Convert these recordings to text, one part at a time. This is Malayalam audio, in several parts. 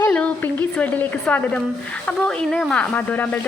ഹലോ പിങ്കീസ് വേൾഡിലേക്ക് സ്വാഗതം. അപ്പോൾ ഇന്ന് മ-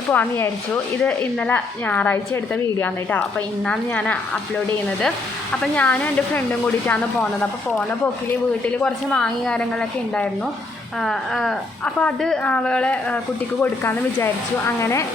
പോകാൻ വിചാരിച്ചു. ഇത് ഇന്നലെ ഞായറാഴ്ച എടുത്ത വീഡിയോ ആണ് കേട്ടോ അപ്പോൾ ഇന്നാണ് ഞാൻ അപ്ലോഡ് ചെയ്യുന്നത്. അപ്പോൾ ഞാനും എന്റെ ഫ്രണ്ടും കൂടിയിട്ടാണ് പോകുന്നത് അപ്പോൾ പോകുന്ന പോക്കിൽ വീട്ടിൽ കുറച്ച് മാങ്ങി കാര്യങ്ങളൊക്കെ ഉണ്ടായിരുന്നു. അപ്പോൾ അത് അവളെ കുട്ടിക്ക് കൊടുക്കാമെന്ന് വിചാരിച്ചു. അങ്ങനെ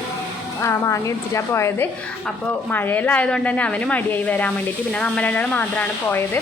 മാങ്ങി വെച്ചിട്ടാണ് പോയത്. അപ്പോൾ മഴയിലായതുകൊണ്ട് തന്നെ അവന് മടിയായി വരാൻ വേണ്ടിയിട്ട്. പിന്നെ നമ്മൾ രണ്ടാൾ മാത്രമാണ് പോയത്.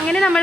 അങ്ങനെ നമ്മൾ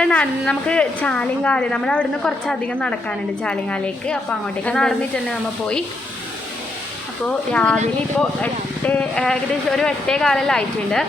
നമുക്ക് ചാലിങ്കാൽ നമ്മൾ അവിടുന്ന് കുറച്ചധികം നടക്കാനുണ്ട് ചാലിങ്കാലേക്ക് അപ്പോൾ അങ്ങോട്ടേക്ക് നടന്നിട്ട് തന്നെ നമ്മൾ പോയി. അപ്പോൾ രാവിലെ ഇപ്പോൾ എട്ട് ഏകദേശം ഒരു എട്ടേ കാലെല്ലാം ആയിട്ടുണ്ട്.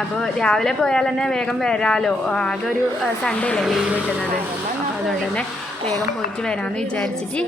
അപ്പോൾ രാവിലെ പോയാൽ തന്നെ വേഗം വരാമല്ലോ അതൊരു സൺഡേ അല്ലേ ലീവ് കിട്ടുന്നത്. അപ്പോൾ അതുകൊണ്ട് തന്നെ വേഗം പോയിട്ട് വരാമെന്ന് വിചാരിച്ചിട്ട്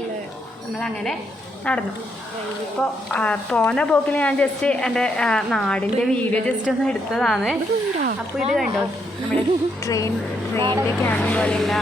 നമ്മളങ്ങനെ നടന്നു. ഇപ്പോൾ പോന്ന പോക്കിൽ ഞാൻ ജസ്റ്റ് എന്റെ നാടിന്റെ വീഡിയോ ജസ്റ്റ് ഒന്ന് എടുത്തതാണ്. അപ്പോൾ ഇത് കണ്ടോ? നമ്മുടെ ട്രെയിൻ ട്രെയിനിന്റെ ക്യാമ്പ് പോലെയുള്ള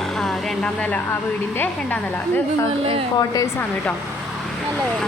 രണ്ടാം നില ആ വീടിന്റെ രണ്ടാം നില. അത് ക്വാർട്ടേഴ്സാണ് കേട്ടോ.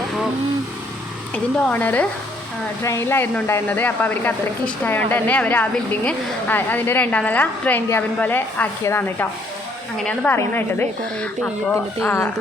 അപ്പോൾ ഇതിന്റെ ഓണർ ട്രെയിനിലായിരുന്നു ഉണ്ടായിരുന്നത്. അപ്പോൾ അവർക്ക് അത്രയ്ക്ക് ഇഷ്ടമായതുകൊണ്ട് തന്നെ അവർ ആ ബിൽഡിങ് അതിന്റെ രണ്ടാം നില ട്രെയിൻ ക്യാബിൻ പോലെ ആക്കിയതാണ് കേട്ടോ. അങ്ങനെയാണ് പറയുന്നത് കേട്ടത്. അപ്പോൾ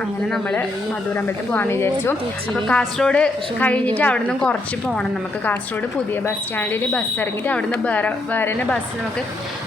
അങ്ങനെ നമ്മൾ മധുര മധുരമ്പലത്തിൽ പോകാമെന്ന് വിചാരിച്ചു. അപ്പോൾ കാസർഗോഡ് കഴിഞ്ഞിട്ട് അവിടെ നിന്ന് കുറച്ച് പോകണം നമുക്ക്. കാസർഗോഡ് പുതിയ ബസ് സ്റ്റാൻഡിൽ ബസ് ഇറങ്ങിയിട്ട് അവിടെ നിന്ന് വേറെ വേറെ തന്നെ ബസ് നമുക്ക്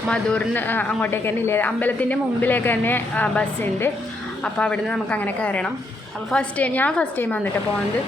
മധൂറിന് അങ്ങോട്ടേക്ക് തന്നെ ഇല്ലേ? അമ്പലത്തിന്റെ മുമ്പിലേക്ക് തന്നെ ബസ് ഉണ്ട് അപ്പോൾ അവിടെ നിന്ന് നമുക്ക് അങ്ങനെ കയറണം. അപ്പോൾ ഫസ്റ്റ് ടൈം ഞാൻ ഫസ്റ്റ് ടൈം വന്നിട്ട് പോകുന്നത്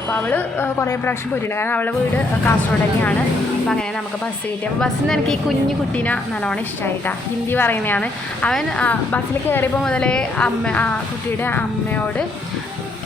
അപ്പോൾ അവൾ കുറേ പ്രാവശ്യം പോയിട്ടുണ്ട്. കാരണം അവളെ വീട് കാസർഗോഡ് തന്നെയാണ്. അപ്പോൾ അങ്ങനെ നമുക്ക് ബസ് കിട്ടി. അപ്പോൾ ബസ്സിൽ എനിക്ക് ഈ കുഞ്ഞു കുട്ടീനെ നല്ലോണം ഇഷ്ടമായിട്ടാ ഹിന്ദി പറയുന്നതാണ് അവൻ ബസ്സിൽ കയറിയപ്പോൾ മുതലേ അമ്മ കുട്ടിയുടെ അമ്മയോട്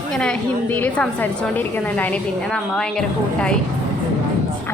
ഇങ്ങനെ ഹിന്ദിയിൽ സംസാരിച്ചുകൊണ്ടിരിക്കുന്നുണ്ടായിന് പിന്നെ നമ്മ ഭയങ്കര കൂട്ടായി.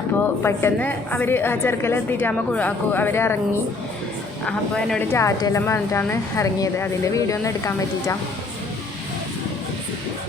അപ്പോൾ പെട്ടെന്ന് അവർ ചെറുക്കലെത്തിയിട്ടാകുമ്പോൾ അവർ ഇറങ്ങി. അപ്പോൾ എന്നോട് ടാറ്റയെല്ലാം പറഞ്ഞിട്ടാണ് ഇറങ്ങിയത്. അതിന്റെ വീഡിയോ ഒന്നും എടുക്കാൻ പറ്റിയിട്ടാണ്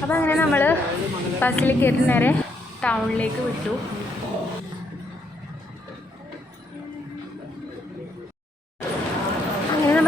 അപ്പോൾ അങ്ങനെ നമ്മൾ ബസ്സിൽ കയറി നേരെ ടൗണിലേക്ക് വിട്ടു.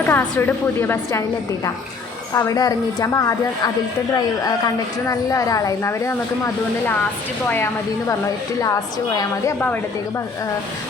കാസർഗോഡ് പുതിയ ബസ് സ്റ്റാൻഡിൽ എത്തിയിട്ടാണ് അപ്പോൾ അവിടെ ഇറങ്ങിയിട്ടാകുമ്പോൾ ആദ്യം അതിലത്തെ ഡ്രൈവർ കണ്ടക്ടർ നല്ല ഒരാളായിരുന്നു. അവർ നമുക്ക് മധുവിന്റെ ലാസ്റ്റ് പോയാൽ മതി എന്ന് പറഞ്ഞു. ഏറ്റവും ലാസ്റ്റ് പോയാൽ മതി. അപ്പോൾ അവിടത്തേക്ക്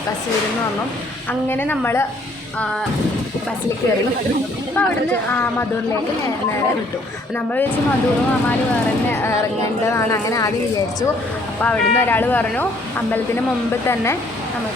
ബസ് വരുമെന്ന് പറഞ്ഞു. അങ്ങനെ നമ്മൾ ബസ്സിൽ കയറി അപ്പോൾ അവിടുന്ന് മധൂറിലേക്ക് നേരെ വിട്ടു. നമ്മൾ വിചാരിച്ചു മധൂറും മാമാര് വേറെ തന്നെ ഇറങ്ങേണ്ടതാണ് അങ്ങനെ ആദ്യം വിചാരിച്ചു. അപ്പോൾ അവിടുന്ന് ഒരാൾ പറഞ്ഞു അമ്പലത്തിന് മുമ്പ് തന്നെ നമ്മൾ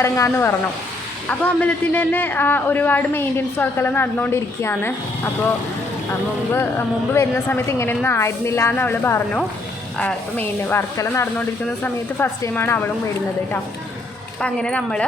ഇറങ്ങാമെന്ന് പറഞ്ഞു. അപ്പോൾ അമ്പലത്തിന്റെ തന്നെ ഒരുപാട് മെയിന്റെനൻസ് വർക്കെല്ലാം നടന്നുകൊണ്ടിരിക്കുകയാണ്. അപ്പോൾ മുമ്പ് മുമ്പ് വരുന്ന സമയത്ത് ഇങ്ങനെയൊന്നും ആയിരുന്നില്ല എന്ന് അവൾ പറഞ്ഞു ഇപ്പോൾ മെയിൻ വർക്കെല്ലാം നടന്നുകൊണ്ടിരിക്കുന്ന സമയത്ത് ഫസ്റ്റ് ടൈമാണ് അവളും വരുന്നത് കേട്ടോ അപ്പം അങ്ങനെ നമ്മൾ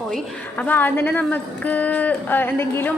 പോയി. അപ്പോൾ ആദ്യം തന്നെ നമുക്ക് എന്തെങ്കിലും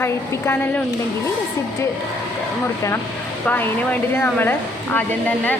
കഴിപ്പിക്കാനെല്ലാം ഉണ്ടെങ്കിൽ റെസിപ്റ്റ് മുറിക്കണം. അപ്പോൾ അതിന് വേണ്ടിയിട്ട് നമ്മൾ ആദ്യം തന്നെ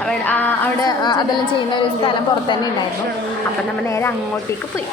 അവിടെ അതെല്ലാം ചെയ്യുന്ന ഒരു സ്ഥലം പുറത്ത് തന്നെ ഉണ്ടായിരുന്നു. അപ്പം നമ്മൾ നേരെ അങ്ങോട്ടേക്ക് പോയി.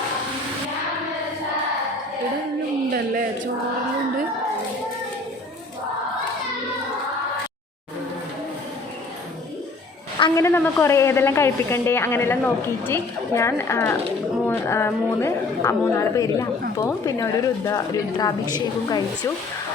ഉണ്ടല്ലേ? ചോറുണ്ട് അങ്ങനെ നമ്മൾ കുറേ ഏതെല്ലാം കഴിപ്പിക്കണ്ടേ? അങ്ങനെയെല്ലാം നോക്കിയിട്ട് ഞാൻ മൂന്ന് മൂന്നാളെ പേരിൽ അപ്പവും പിന്നെ ഒരു രുദ്ര രുദ്രാഭിഷേകവും കഴിച്ചു.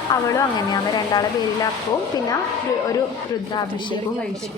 അവളും അങ്ങനെ അവർ രണ്ടാളെ പേരിൽ അപ്പവും പിന്നെ ഒരു- രുദ്രാഭിഷേകവും കഴിച്ചു.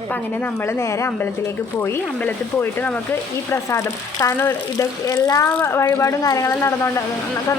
അപ്പം അങ്ങനെ നമ്മൾ നേരെ അമ്പലത്തിലേക്ക് പോയി. അമ്പലത്തിൽ പോയിട്ട് നമുക്ക് ഈ പ്രസാദം കാരണം ഇത് എല്ലാ വഴിപാടും കാര്യങ്ങളും നടന്നുകൊണ്ട്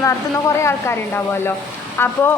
നടത്തുന്ന കുറേ ആൾക്കാരുണ്ടാവുമല്ലോ. അപ്പോൾ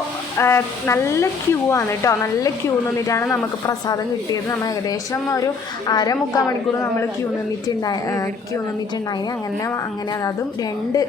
നല്ല ക്യൂ ആണ് കേട്ടോ നല്ല ക്യൂ നിന്നിട്ടാണ് നമുക്ക് പ്രസാദം കിട്ടിയത്. നമ്മൾ ഏകദേശം ഒരു അര മുക്കാൽ മണിക്കൂർ നമ്മൾ ക്യൂ നിന്നിട്ടുണ്ടായി ക്യൂ നിന്നിട്ടുണ്ടായിന്. അങ്ങനെ അങ്ങനെ അതും രണ്ട്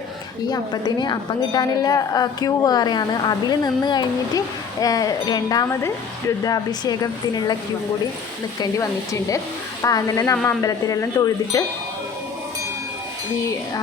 ഈ അപ്പത്തിന് അപ്പം കിട്ടാനുള്ള ക്യൂ വേറെയാണ്. അതിൽ നിന്ന് കഴിഞ്ഞിട്ട് രണ്ടാമത് രുദ്രാഭിഷേകത്തിനുള്ള ക്യൂ കൂടി നിൽക്കേണ്ടി വന്നിട്ടുണ്ട്. അപ്പോൾ അങ്ങനെ നമ്മൾ അമ്പലത്തിലെല്ലാം തൊഴുതിട്ട് ആ,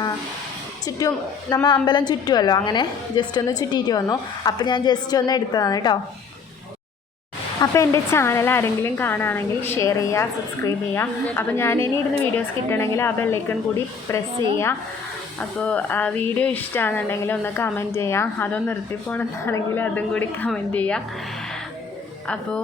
ചുറ്റും നമ്മൾ അമ്പലം ചുറ്റുമല്ലോ അങ്ങനെ ജസ്റ്റ് ഒന്ന് ചുറ്റിയിട്ട് വന്നു. അപ്പോൾ ഞാൻ ജസ്റ്റ് ഒന്ന് എടുത്തതാണ് കേട്ടോ അപ്പോൾ എന്റെ ചാനൽ ആരെങ്കിലും കാണുകയാണെങ്കിൽ ഷെയർ ചെയ്യുക സബ്സ്ക്രൈബ് ചെയ്യുക. അപ്പോൾ ഞാൻ ഇനി ഇടുന്ന വീഡിയോസ് കിട്ടണമെങ്കിൽ ആ ബെല്ലൈക്കൺ കൂടി പ്രസ് ചെയ്യുക. അപ്പോൾ ആ വീഡിയോ ഇഷ്ടമാണെന്നുണ്ടെങ്കിൽ ഒന്ന് കമന്റ് ചെയ്യുക. അതൊന്ന് നിർത്തിപ്പോണെന്നാണെങ്കിൽ അതും കൂടി കമന്റ് ചെയ്യുക. അപ്പോൾ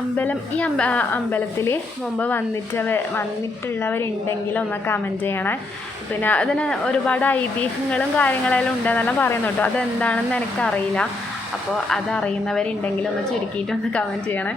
അമ്പലം ഈ അമ്പ അമ്പലത്തിൽ മുമ്പ് വന്നിട്ട് വന്നിട്ടുള്ളവരുണ്ടെങ്കിൽ ഒന്ന് കമന്റ് ചെയ്യണേ. പിന്നെ അതിന് ഒരുപാട് ഐതിഹ്യങ്ങളും കാര്യങ്ങളെല്ലാം ഉണ്ടെന്നെല്ലാം പറയുന്നു കേട്ടോ. അതെന്താണെന്ന് എനിക്കറിയില്ല. അപ്പോൾ അതറിയുന്നവരുണ്ടെങ്കിൽ ഒന്ന് ചുരുക്കിയിട്ട് ഒന്ന് കമന്റ് ചെയ്യണേ.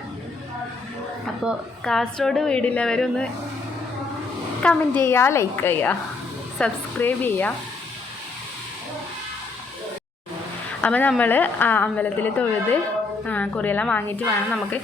അപ്പോൾ കാസർഗോഡ് വീടില്ലവരൊന്ന് കമന്റ് ചെയ്യുക ലൈക്ക് ചെയ്യുക സബ്സ്ക്രൈബ് ചെയ്യുക അപ്പോൾ നമ്മൾ അമ്പലത്തിൽ തൊഴുത് കുറിയെല്ലാം വാങ്ങിയിട്ട് വേണം നമുക്ക്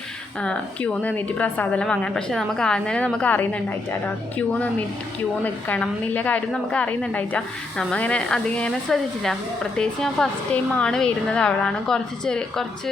ക്യൂ നിന്നിട്ട് പ്രസാദമെല്ലാം വാങ്ങാൻ. പക്ഷേ നമുക്ക് ആദ്യം തന്നെ നമുക്ക് അറിയുന്നുണ്ടായിട്ടാ ക്യൂ നിന്നിട്ട് ക്യൂ നിൽക്കണം എന്നുള്ള കാര്യം നമുക്ക് അറിയുന്നുണ്ടായിട്ടാ. നമ്മങ്ങനെ അധികം ശ്രദ്ധിച്ചില്ല. പ്രത്യേകിച്ച് ഞാൻ ഫസ്റ്റ് ടൈം ആണ് വരുന്നത്. അവളാണ് കുറച്ച് ചെറിയ കുറച്ച്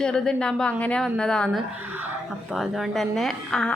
ചെറുതുണ്ടാകുമ്പോൾ അങ്ങനെ വന്നതാണ് അപ്പോൾ അതുകൊണ്ട് തന്നെ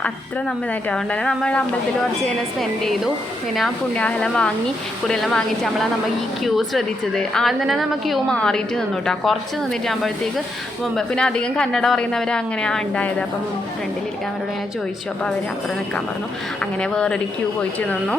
അത്ര നമ്മളിതായിട്ട്. അതുകൊണ്ട് തന്നെ നമ്മൾ അമ്പലത്തിൽ കുറച്ച് നേരം സ്പെൻഡ് ചെയ്തു. പിന്നെ ആ പുണ്യാഹലം വാങ്ങി കുറിയെല്ലാം വാങ്ങിയിട്ട് നമ്മളാണ് നമ്മൾ ഈ ക്യൂ ശ്രദ്ധിച്ചത്. ആദ്യം തന്നെ നമ്മൾ ക്യൂ മാറിയിട്ട് നിന്നു കേട്ടോ കുറച്ച് നിന്നിട്ടാകുമ്പോഴത്തേക്ക് മുമ്പ് പിന്നെ അധികം കന്നഡ പറയുന്നവർ അങ്ങനെയാണ് ഉണ്ടായത്. അപ്പം ഫ്രണ്ടിലിരിക്കുന്നവരോട് ഇങ്ങനെ ചോദിച്ചു. അപ്പോൾ അവർ അപ്പുറം നിൽക്കാൻ പറഞ്ഞു. അങ്ങനെ വേറൊരു ക്യൂ പോയിട്ട് നിന്നു.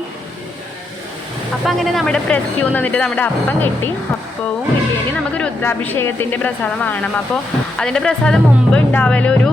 അപ്പം അങ്ങനെ നമ്മുടെ പ്രസ് ക്യൂ നിന്നിട്ട് നമ്മുടെ അപ്പം കിട്ടി. അപ്പവും കിട്ടിയെങ്കിൽ നമുക്ക് രുദ്രാഭിഷേകത്തിന്റെ പ്രസാദം വാങ്ങണം. അപ്പോൾ അതിന്റെ പ്രസാദം മുമ്പ് ഉണ്ടാവൽ ഒരു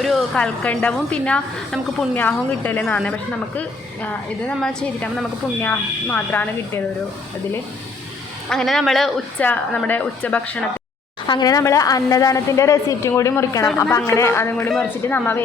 ഒരു കൽക്കണ്ടവും പിന്നെ നമുക്ക് പുണ്യാഹവും കിട്ടലെന്നാണ് പക്ഷെ നമുക്ക് ഇത് നമ്മൾ ചെയ്തിട്ടാകുമ്പോൾ നമുക്ക് പുണ്യാഹം മാത്രമാണ് കിട്ടിയത് ഒരു ഇതിൽ അങ്ങനെ നമ്മൾ ഉച്ച നമ്മുടെ ഉച്ചഭക്ഷണത്തിൽ അങ്ങനെ നമ്മൾ അന്നദാനത്തിന്റെ റെസിപ്റ്റും കൂടി മുറിക്കണം. അപ്പം അങ്ങനെ അതും കൂടി മുറിച്ചിട്ട് നമ്മൾ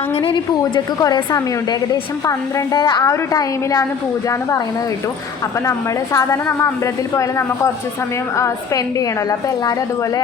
അങ്ങനെ ഒരു പൂജക്ക് കുറേ സമയമുണ്ട്. ഏകദേശം പന്ത്രണ്ട് ആ ഒരു ടൈമിലാണ് പൂജ എന്ന് പറയുന്നത് കേട്ടു. അപ്പോൾ നമ്മൾ സാധാരണ നമ്മൾ അമ്പലത്തിൽ പോയാൽ നമ്മൾ കുറച്ച് സമയം സ്പെൻഡ് ചെയ്യണമല്ലോ അപ്പോൾ എല്ലാവരും അതുപോലെ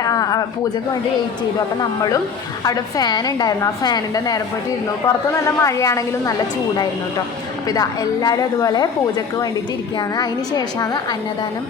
പൂജക്ക് വേണ്ടി വെയിറ്റ് ചെയ്തു. അപ്പോൾ നമ്മളും അവിടെ ഫാൻ ഉണ്ടായിരുന്നു. ആ ഫാനിന്റെ നേരെ പോയിട്ട് ഇരുന്നു. പുറത്ത് നല്ല മഴയാണെങ്കിലും നല്ല ചൂടായിരുന്നു കേട്ടോ. അപ്പോൾ ഇതാ എല്ലാവരും അതുപോലെ പൂജക്ക് വേണ്ടിയിട്ട് ഇരിക്കുകയാണ്. അതിന് ശേഷമാണ് അന്നദാനം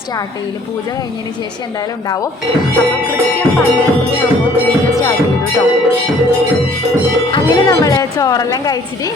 സ്റ്റാർട്ട് ചെയ്യൽ പൂജ കഴിഞ്ഞതിന് ശേഷം എന്തായാലും ഉണ്ടാവും. അപ്പോൾ കൃത്യം പന്ത്രണ്ട് മണിയാകുമ്പോൾ പൂജ സ്റ്റാർട്ട് ചെയ്തു കേട്ടോ. അങ്ങനെ നമ്മൾ ചോറെല്ലാം കഴിച്ചിട്ട്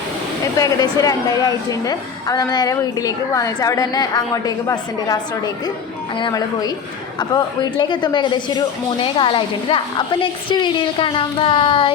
ഇപ്പോൾ ഏകദേശം രണ്ടര ആയിട്ടുണ്ട്. അപ്പോൾ നമ്മൾ നേരെ വീട്ടിലേക്ക് പോകാന്ന് വെച്ചാൽ അവിടെ തന്നെ അങ്ങോട്ടേക്ക് ബസ്സുണ്ട് കാസർഗോഡേക്ക്. അങ്ങനെ നമ്മൾ പോയി. അപ്പോൾ വീട്ടിലേക്ക് എത്തുമ്പോൾ ഏകദേശം ഒരു മൂന്നേ കാലമായിട്ടുണ്ട് അപ്പോൾ നെക്സ്റ്റ് വീഡിയോയിൽ കാണാം. ബൈ